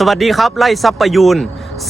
สวัสดีครับไล่ซับประยูน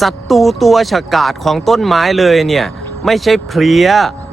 ศัตรูตัวฉกาจของต้นไม้เลยเนี่ยไม่ใช่เพลี้ย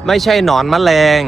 ไม่ใช่หนอนแมลง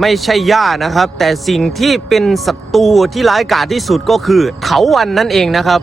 ไม่ใช่หญ้านะครับ แต่สิ่งที่เป็นศัตรูที่ร้ายกาจที่สุดก็คือเถาวันนั่นเองนะครับ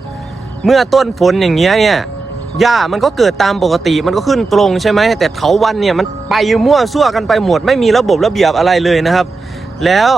เมื่อต้นฝนอย่างเงี้ยเนี่ยหญ้ามันก็เกิดตามปกติมันก็ขึ้นตรงใช่ไหมแต่เถาวันเนี่ยมันไปมั่วซั่วกันไปหมดไม่มีระบบระเบียบอะไรเลยนะครับ แล้ว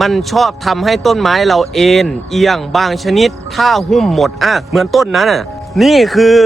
มันชอบทำให้ต้นไม้เราเอ็นเอียงบางชนิด ถ้าหุ้มหมดอะเหมือนต้นนั้นอะนี่คือ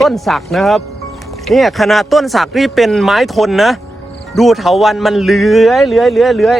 ต้นสักนะครับเนี่ยขนาดต้นสักที่เป็นไม้ทนนะ ดูเถาวันมันเลื้อยเลื้อยเลื้อยเลื้อย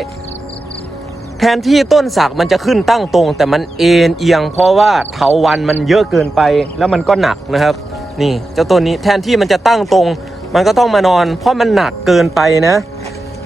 แทนที่ต้นสักมันจะขึ้นตั้งตรง แต่มันเอ็นเอียง เพราะว่าเถาวันมันเยอะเกินไปแล้วมันก็หนักนะครับ นี่เจ้าต้นนี้แทนที่มันจะตั้งตรง มันก็ต้องมานอน เพราะมันหนักเกินไปนะ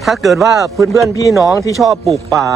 ถ้าเกิดว่าเพื่อนๆพี่น้องที่ชอบปลูกป่า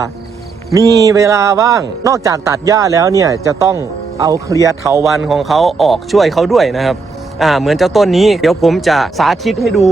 มีเวลาว่างนอกจากตัดหญ้าแล้วเนี่ยจะต้องเอาเคลียร์เถาวันของเขาออกช่วยเขาด้วยนะครับอ่าเหมือนเจ้าต้นนี้เดี๋ยวผมจะสาธิตให้ดู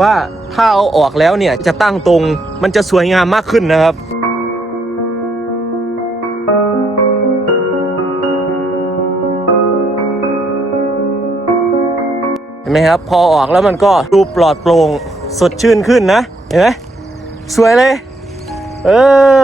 ว่าถ้าเอาออกแล้วเนี่ยจะตั้งตรงมันจะสวยงามมากขึ้นนะครับเห็นไหมครับพอออกแล้วมันก็ดูปลอดโปร่งสดชื่นขึ้นนะเห็นไหมสวยเลย เอ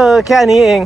อ แค่นี้เอง